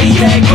baby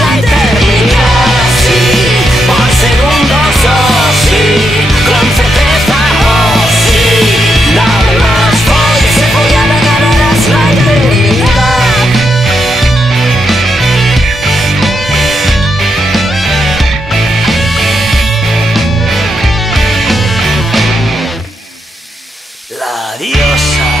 Adiós.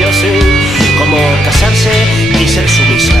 yo sé cómo casarse y ser sumisa.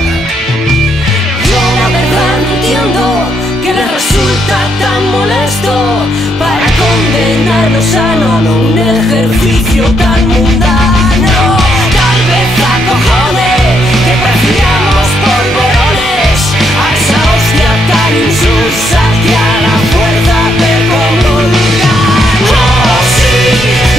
Yo la verdad no entiendo que le resulta tan molesto para condenarnos a no